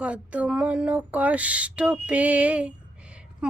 কত মন কষ্ট পেয়ে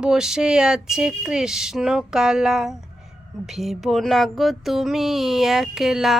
বসে আছে কৃষ্ণ কালা। ভেবো না গো তুমি একলা,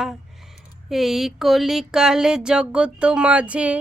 এই কলিকালে জগৎ মাঝে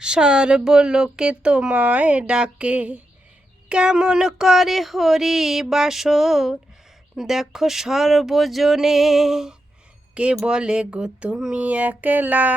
সর্বলোকে তোমায় ডাকে। কেমন করে হরি বাসর, দেখো সর্বজনে, কে বলে গো তুমি একলা?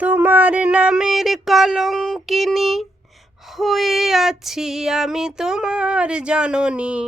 তোমার নামের কলঙ্কিনী হয়ে আছি আমি তোমার জননী।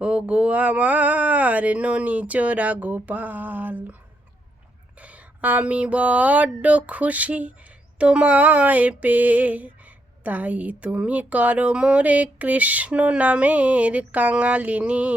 ও গো আমার ননি চোরা গোপাল, আমি বড্ড খুশি তোমায় পেয়ে। তাই তুমি করো মোরে কৃষ্ণ নামের কাঙালিনী।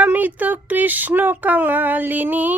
আমি তো কৃষ্ণ কাঙালিনী,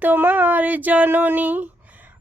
তোমার জননী।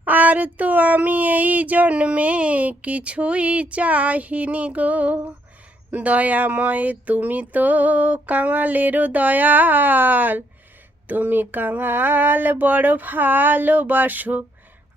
আর তো আমি এই জন্মে কিছুই চাহিনি গো। দয়াময়, তুমি তো কাঙালেরও দয়াল। তুমি কাঙাল বড় ভালোবাসো।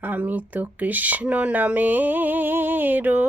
আমি তো কৃষ্ণ নামেরও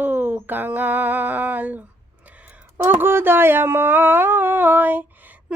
কাঙাল। ওগো দয়াময়,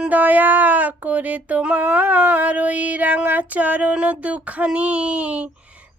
দয়া করে তোমার ওই রাঙা চরণ দুখানি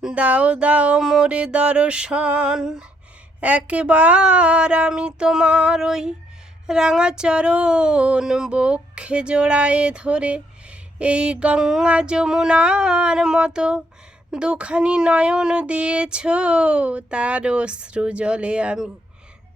দাও দাও মোরে দর্শন। একবার আমি তোমার ওই রাঙা চরণ বক্ষে জোড়ায়ে ধরে, এই গঙ্গা যমুনার মতো দুখানি নয়ন দিয়েছ, তার অশ্রু জলে আমি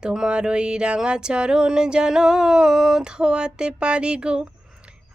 তোমার ওই রাঙা চরণ যেন ধোয়াতে পারি গো।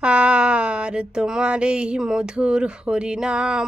আর তোমার এই মধুর হরিনাম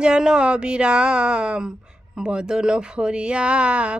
যেন অবিরাম বদন ভরিয়া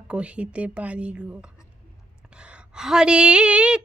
কহিতে পারি গো। হরে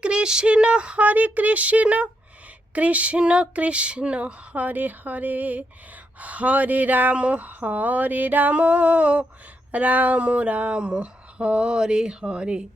কৃষ্ণ হরে কৃষ্ণ কৃষ্ণ কৃষ্ণ, হরে হরে হরে রাম হরে রাম রাম রাম, হরে হরে।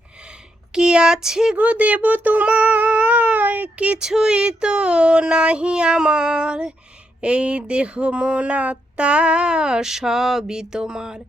কি আছে গো দেব তোমায়? কিছুই তো নাহি আমার। এই দেহ মন আত্মা সবই তোমার।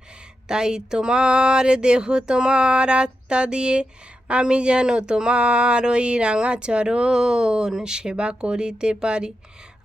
তাই তোমার দেহ তোমার আত্মা দিয়ে আমি যেন তোমার ওই রাঙা চরণ সেবা করিতে পারি।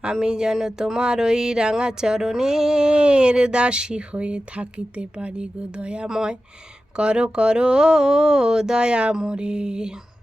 আমি যেন তোমার ওই রাঙা চরণের দাসী হয়ে থাকিতে পারি গো দয়াময়। করো করো, দয়া মোরে।